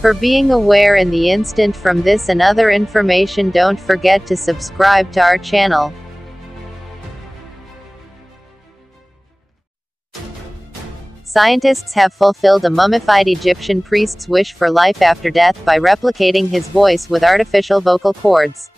For being aware in the instant from this and other information don't forget to subscribe to our channel. Scientists have fulfilled a mummified Egyptian priest's wish for life after death by replicating his voice with artificial vocal cords.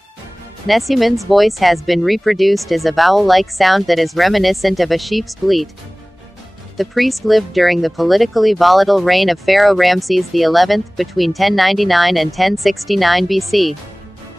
Nesyamun's voice has been reproduced as a vowel-like sound that is reminiscent of a sheep's bleat. The priest lived during the politically volatile reign of Pharaoh Ramses XI, between 1099 and 1069 BC.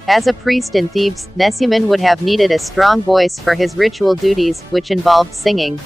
As a priest in Thebes, Nesyamun would have needed a strong voice for his ritual duties, which involved singing.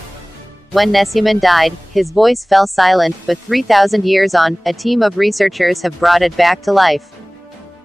When Nesyamun died, his voice fell silent, but 3,000 years on, a team of researchers have brought it back to life.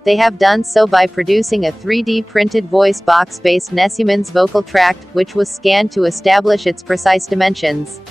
They have done so by producing a 3D printed voice box based Nesyamun's vocal tract, which was scanned to establish its precise dimensions.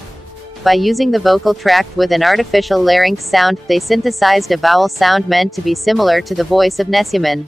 By using the vocal tract with an artificial larynx sound, they synthesized a vowel sound meant to be similar to the voice of Nesyamun.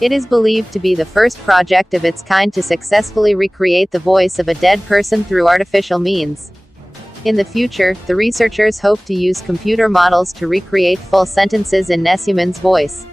It is believed to be the first project of its kind to successfully recreate the voice of a dead person through artificial means. In the future, the researchers hope to use computer models to recreate full sentences in Nesyamun's voice.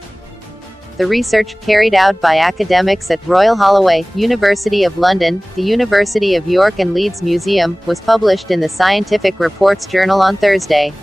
The research, carried out by academics at Royal Holloway, University of London, the University of York and Leeds Museum, was published in the Scientific Reports Journal on Thursday.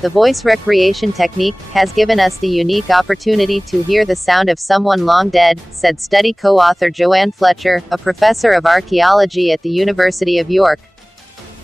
The voice recreation technique has given us the unique opportunity to hear the sound of someone long dead, said study co-author Joann Fletcher, a professor of archaeology at the University of York.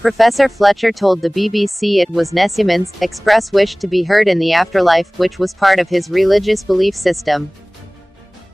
Professor Fletcher told the BBC it was Nesyamun's express wish to be heard in the afterlife, which was part of his religious belief system.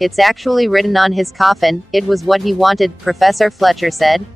It's actually written on his coffin, it was what he wanted, Professor Fletcher said.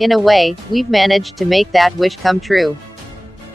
In a way, we've managed to make that wish come true.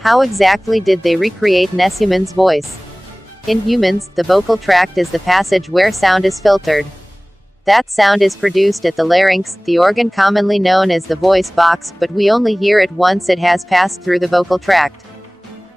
How exactly did they recreate Nesyamun's voice? In humans, the vocal tract is the passage where sound is filtered. That sound is produced at the larynx, the organ commonly known as the voice box, but we only hear it once it has passed through the vocal tract.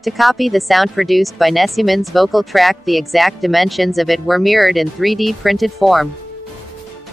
To copy the sound produced by Nesyamun's vocal tract the exact dimensions of it were mirrored in 3D printed form.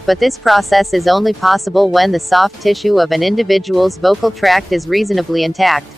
But this process is only possible when the soft tissue of an individual's vocal tract is reasonably intact.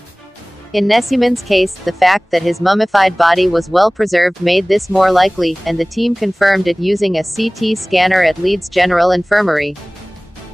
In Nesyamun's case, the fact that his mummified body was well preserved made this more likely, and the team confirmed it using a CT scanner at Leeds General Infirmary.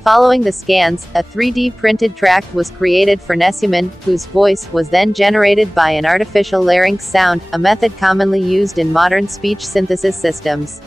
Following the scans, a 3D printed tract was created for Nesyamun, whose voice was then generated by an artificial larynx sound, a method commonly used in modern speech synthesis systems.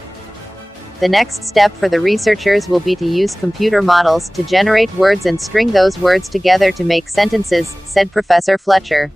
The next step for the researchers will be to use computer models to generate words and string those words together to make sentences, said Professor Fletcher.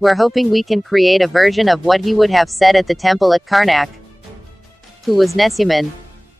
We're hoping we can create a version of what he would have said at the temple at Karnak. Who was Nesyamun?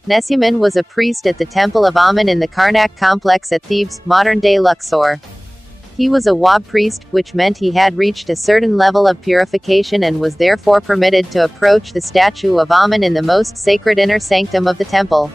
Nesyamun was a priest at the temple of Amun in the Karnak complex at Thebes, modern-day Luxor. He was a Wab priest, which meant he had reached a certain level of purification and was therefore permitted to approach the statue of Amun in the most sacred inner sanctum of the temple.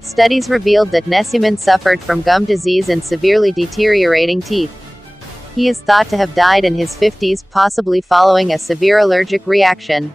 Studies revealed that Nesyamun suffered from gum disease and severely deteriorating teeth. He is thought to have died in his 50s, possibly following a severe allergic reaction.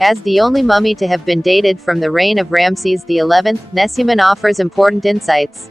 As the only mummy to have been dated from the reign of Ramses XI, Nesyamun offers important insights.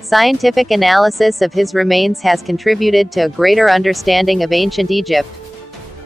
Scientific analysis of his remains has contributed to a greater understanding of ancient Egypt.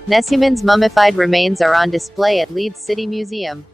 Nesyamun's mummified remains are on display at Leeds City Museum.